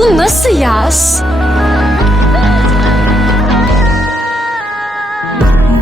Bu nasıl yaz?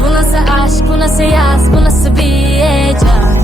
Bu nasıl aşk, bu nasıl yaz, bu nasıl bir heyecan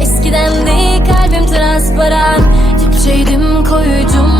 Eskiden de kalbim transparan Hep şeydim, koyucum,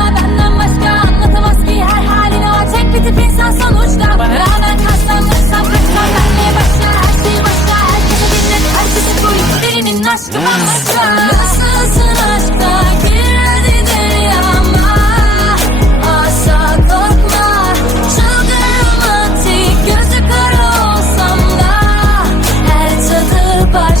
But.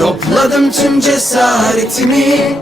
Topladım tüm cesaretimi.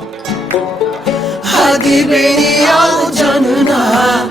Hadi beni al canına.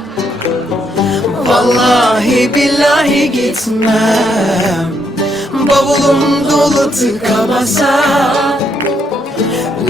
Vallahi billahi gitmem. Bavulum dolu tıka basa.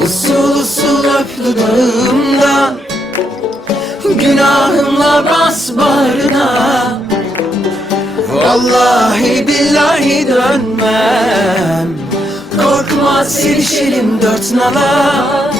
Usul usul öp dudağımdan Günahımla bas bağrına. Vallahi billahi dönmem Korkma sevişelim dört nala.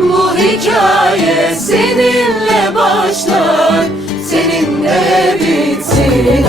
Bu hikaye seninle başlar Seninle bitsin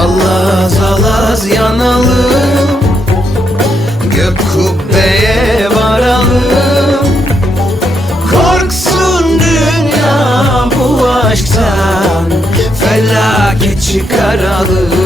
Allaz alaz yanalım Gök kubbeye varalım. Korksun dünya bu aşktan Felaket çıkaralım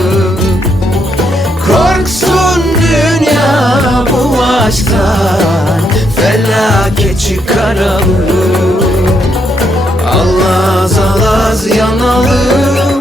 yaralı. Allaz alaz yanalım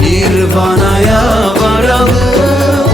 Nirvana'ya varalım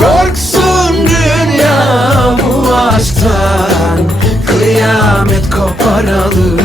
Korksun dünya bu aşktan Kıyamet koparalım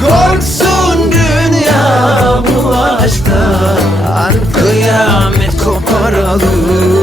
Korksun dünya bu aşktan Kıyamet koparalım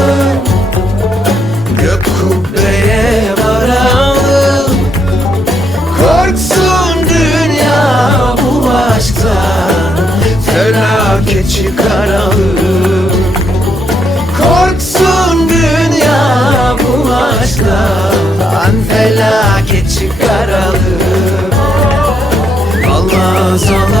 goes along.